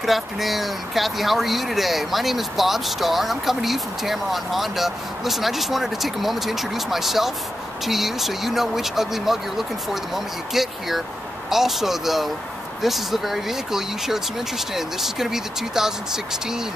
Good afternoon. Kathy, how are you today? My name is Bob Starr, and I'm coming to you from Tameron Honda. Listen, I just wanted to take a moment to introduce myself to you so you know which ugly mug you're looking for the moment you get here. Also, though, this is the very vehicle you showed some interest in. This is going to be the 2016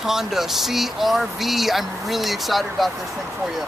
Honda CRV. I'm really excited about this thing for you.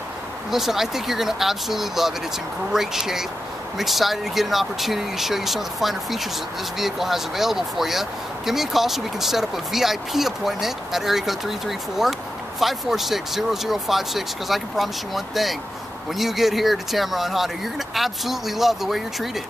Listen, I think you're going to absolutely love it. It's in great shape. I'm excited to get an opportunity to show you some of the finer features that this vehicle has available for you. Give me a call so we can set up a VIP appointment at area code 334-546-0056 because I can promise you one thing. When you get here to Tameron Honda, you're going to absolutely love the way you're treated.